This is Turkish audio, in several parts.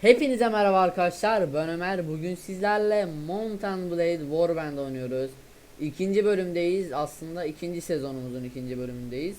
Hepinize merhaba arkadaşlar. Ben Ömer. Bugün sizlerle Mountain Blade Warband oynuyoruz. İkinci bölümdeyiz. Aslında ikinci sezonumuzun ikinci bölümündeyiz.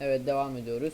Evet devam ediyoruz.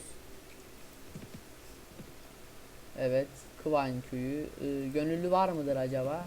Evet Kıvan köyü. Ee, Gönüllü var mıdır acaba?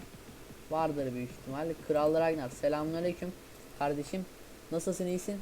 Vardır büyük ihtimal Kral Ragnar selamünaleyküm. Kardeşim nasılsın? İyisin?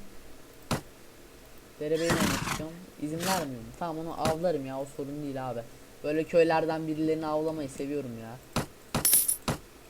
Derebeyi oynamak istiyorum İzin vermiyorum Tamam onu avlarım ya. O sorun değil abi Böyle köylerden birilerini avlamayı seviyorum ya.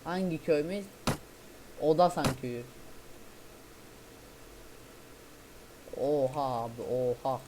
Hangi köy mü? Odasan köyü. Oha abi oha.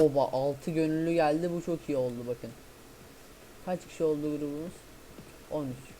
Oba 6 gönüllü geldi bu çok iyi oldu bakın. Kaç kişi oldu grubumuz? 13.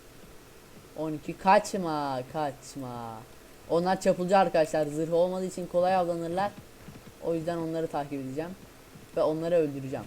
12 kaçma kaçma. Onlar çapulcu arkadaşlar zırh olmadığı için kolay avlanırlar. O yüzden onları takip edeceğim. Ve onları öldüreceğim.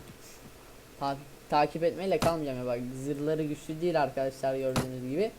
Ta- takip etmeyle kalmayacağım ya bak zırhları güçlü değil arkadaşlar gördüğünüz gibi.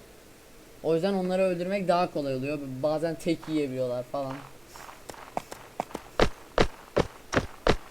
O yüzden onları öldürmek daha kolay oluyor. Bazen tek yiyebiliyorlar falan.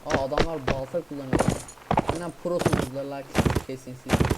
Aa adamlar balta kullanıyor. Aynen pro sunucular kesin siz.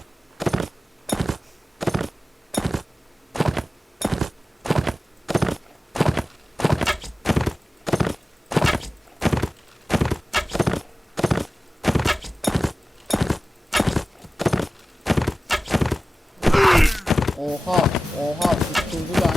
Oha, oha tutturdu lan.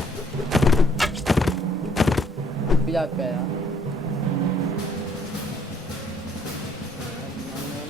Bir dakika ya.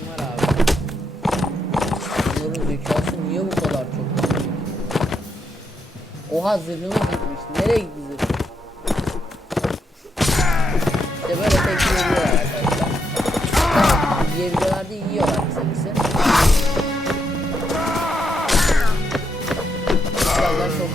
Var abi. Bunların zekası niye bu kadar çok? Oha zırhımız gitmiş. Nereye gitti zırh? İşte böyle tek yiyorlar arkadaşlar. Tamam, yiyebiliyorlar değil yiyorlar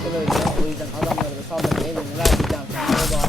ölüyor. O yüzden adamları da saldırıya elini vermeyeceğim. O da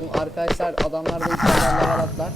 bu arkadaşlar adamlar da içeriden level atlar.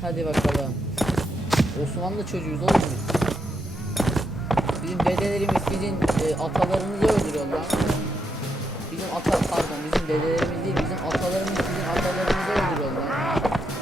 Hadi bakalım. Osmanlı çocuğuyuz oğlum biz. Bizim dedelerimiz sizin e, atalarınızı öldürüyorlar. Bizim ata pardon bizim dedelerimiz değil bizim atalarımız sizin atalarınızı öldürüyorlar.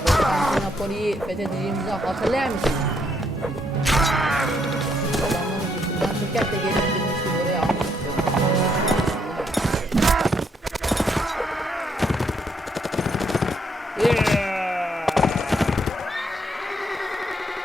Konstantinopoli'yi fethedeceğimizi hatırlayar mısınız? Adamların üstünden Türkler de gelip durmuştu oraya almıştı.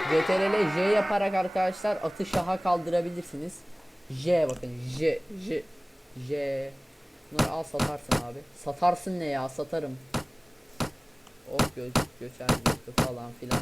CTRL J yaparak arkadaşlar atı şaha kaldırabilirsiniz. J bakın J J J Bunları al satarsın abi. Satarsın ne ya satarım. Ok göz göçer falan filan.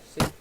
Başlık.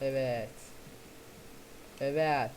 Evet. Evet.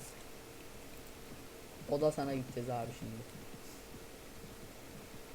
O da sana gideceğiz abi şimdi.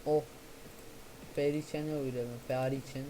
Oh. Feriçen'e uğrayalım. Feriçen.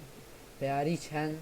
Feriçen.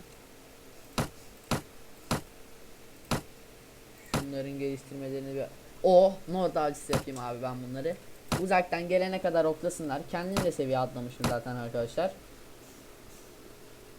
Şunların geliştirmelerini bir... Oh. Not avcısı yapayım abi ben bunları. Uzaktan gelene kadar oklasınlar. Kendim de seviye atlamışım zaten arkadaşlar.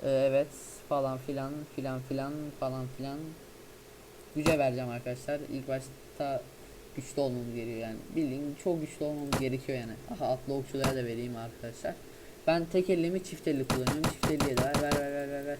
Ee, evet falan filan filan filan falan filan. Güce vereceğim arkadaşlar. İlk başta güçlü olmamız gerekiyor yani. Bildiğin çok güçlü olmamız gerekiyor yani. Aha atlı okçulara da vereyim arkadaşlar. Ben tek ellimi çift elli kullanıyorum. Çift elliye de ver ver ver ver ver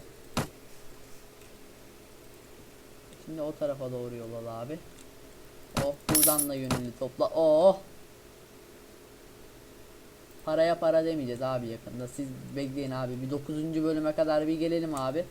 şimdi o tarafa doğru yol al abi. Oh buradan da yönünü topla. Oh Paraya para demeyeceğiz abi yakında. Siz bekleyin abi. Bir 9. bölüme kadar bir gelelim abi.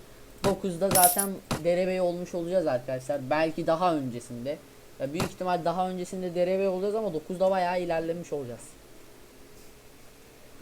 9'da zaten derebey olmuş olacağız arkadaşlar. Belki daha öncesinde. Ya büyük ihtimal daha öncesinde derebey olacağız ama 9'da bayağı ilerlemiş olacağız.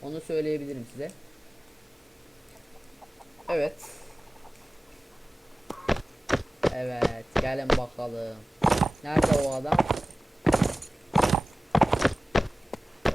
Onu söyleyebilirim size. Evet. Evet, gelin bakalım. Nerede o adam?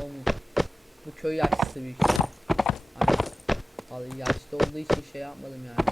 Oğlum, bu köy yaşlısı büyük. Hani, yaşlı olduğu için şey yapmadım yani.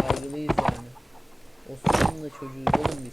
Saygılıyız yani. Osmanlı çocuğuyuz oğlum biz.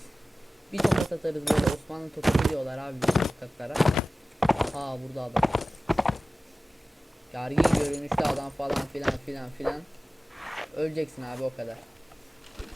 Bir tokat atarız böyle Osmanlı tokatı diyorlar abi bizim tokatlara. Aha burada adam. Gergin görünüşlü adam falan filan filan filan. Öleceksin abi o kadar.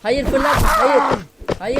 Hayır fırlatma hayır. Hayır.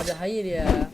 Abi hayır ya.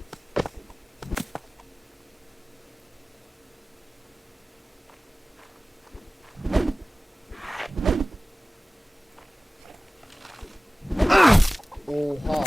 Oha.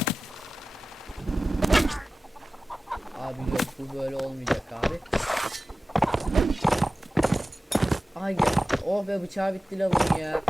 Abi yok bu böyle olmayacak abi. Ay. Oh be bıçağı bitti lavun ya.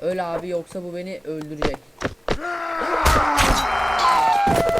Öl abi yoksa bu beni öldürecek.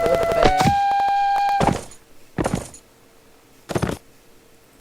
Oh be.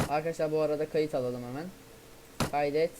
Arkadaşlar bu arada kayıt alalım hemen. Kaydet.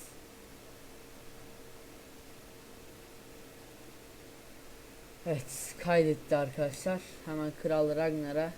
Evet kaydetti arkadaşlar. Hemen Kral Ragnar'a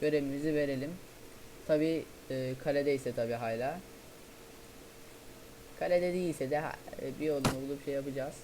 görevimizi verelim. Tabi e, kaledeyse tabi hala. Kalede değilse de e, bir yolunu bulup şey yapacağız.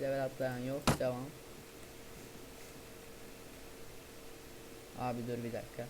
Level atlayan yok. Devam. Abi dur bir dakika.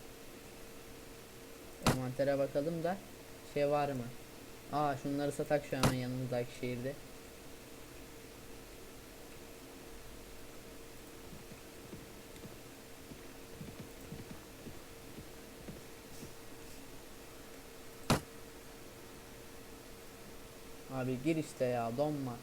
Envantere bakalım da şey var mı? Aa şunları satak şu hemen yanımızdaki şehirde. Abi gir işte ya donma.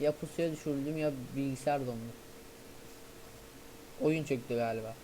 Ya pusuya düşürdüm ya bilgisayar dondu. Oyun çöktü galiba.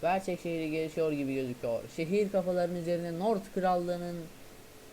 Gerçek şehri gelişiyor gibi gözüküyor. Şehir kafalarının üzerine Nord Krallığı'nın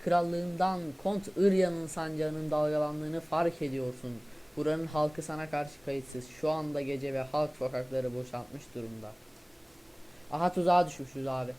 krallığından Kont Irya'nın sancağının dalgalandığını fark ediyorsun. Buranın halkı sana karşı kayıtsız. Şu anda gece ve halk sokakları boşaltmış durumda. Aha tuzağa düşmüşüz abi.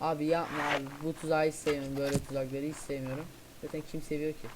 Abi yapma abi bu tuzağı hiç sevmiyorum böyle tuzakları hiç sevmiyorum. Zaten kim seviyor ki?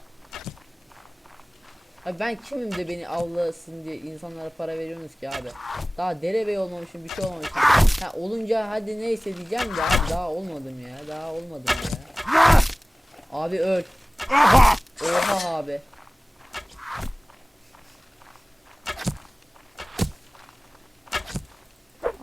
Abi ben kimim de beni avlasın diye insanlara para veriyorsunuz ki abi. Daha derebey olmamışım bir şey olmamışım. Ha olunca hadi neyse diyeceğim de abi daha olmadım ya daha olmadım ya. Abi öl. Oha abi.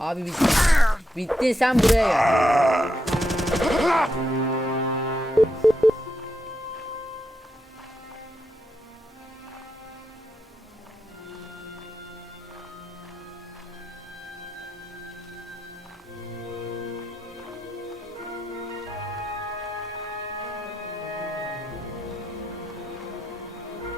Abi bitti. Bitti sen buraya gel.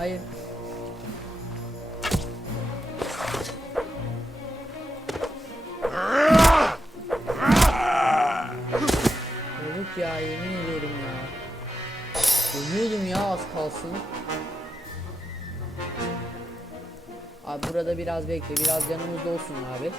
Hayır. Olduk ya yemin ediyorum ya. Ölüyordum ya az kalsın. Abi burada biraz bekle biraz yanımızda olsun abi.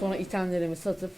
Sonra itemlerimi satıp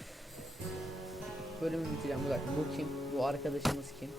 bölümü bitireceğim. Bu dakika bu kim? Bu arkadaşımız kim?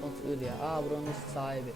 Kont Irya. Aa buranın sahibi.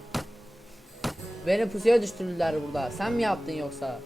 Beni pusuya düşürdüler burada. Sen mi yaptın yoksa?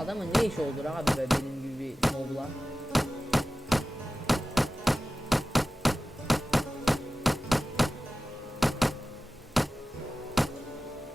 Adamın ne iş olur abi be benim gibi bir mobla.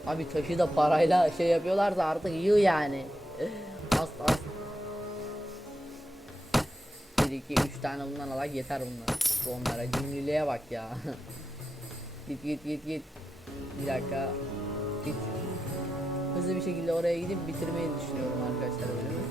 Abi taşı da parayla şey yapıyorlarsa artık yiyor yani. az az. 1 2 3 tane bundan alak yeter bunlar. Bu onlara cimriliğe bak ya. git git git git. Bir dakika. Git. Hızlı bir şekilde oraya gidip bitirmeyi düşünüyorum arkadaşlar bölümü.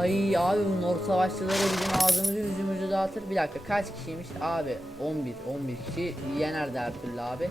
Ay abi bu Nord savaşçıları bizim ağzımızı yüzümüzü dağıtır. Bir dakika kaç kişiymiş abi? 11 11 kişi yenerdi her türlü abi.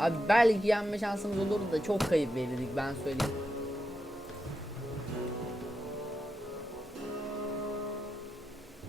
Abi belki yenme şansımız olurdu da çok kayıp verirdik ben söyleyeyim.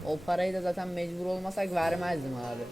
O parayı da zaten mecbur olmasak vermezdim abi.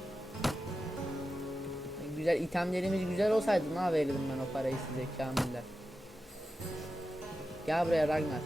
Güzel itemlerimiz güzel olsaydı ne verirdim ben o parayı size kamiller. Gel buraya Ragnar.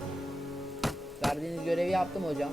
Verdiğiniz görevi yaptım hocam.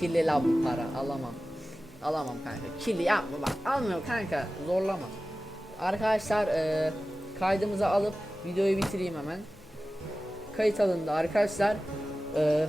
Kirli la bu para alamam. Alamam kanka. Kirli yapma bak. Almıyorum kanka. Zorlama. Arkadaşlar e, kaydımızı alıp videoyu bitireyim hemen. Kayıt alındı arkadaşlar. E,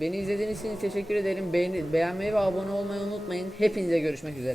beni izlediğiniz için teşekkür ederim. Beğeni, beğenmeyi ve abone olmayı unutmayın. Hepinize görüşmek üzere.